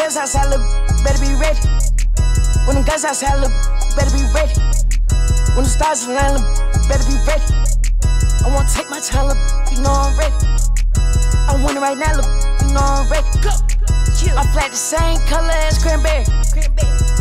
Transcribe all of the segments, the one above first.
guns outside, look, better be ready. When the guns outside, look, better be ready. When the stars align, look, better be ready. I wanna take my time, look, you know I'm ready. I want it right now, look, you know I'm ready. Go. My flat the same color as cranberry.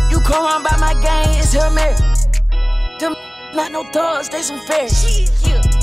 You come around by my gang, it's Hail Mary. Them not no thugs, they some fairies.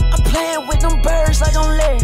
I'm playing with them birds like I'm Larry.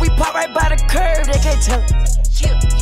We pop right by the curb, they can't tell. Smoking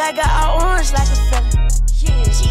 I got all orange like a fella.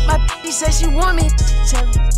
My bitch said she want me, tell her.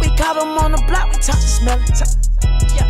We caught them on the block, we talk to smell it.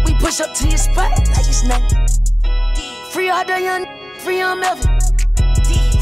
We push up to your spot like it's nothing. Free all the young, free on Melvin.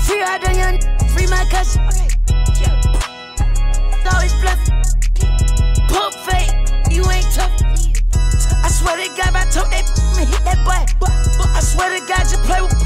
Free all the young, free my cousin. Always bluffing. Pump fake, you ain't tough. I swear to God, if I told that me hit that butt. I swear to God, just play with,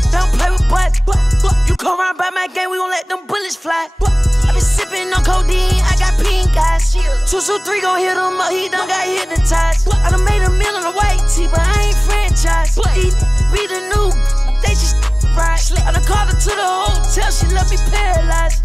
by my game, we gon' let them bullets fly. I been sippin' on codeine, I got pink eyes. Two, two, three gon' hit him up, he done got hypnotized. I done made a meal on the white tee, but I ain't franchise. These be the new, they just right. I done called her to the hotel, she left me paralyzed.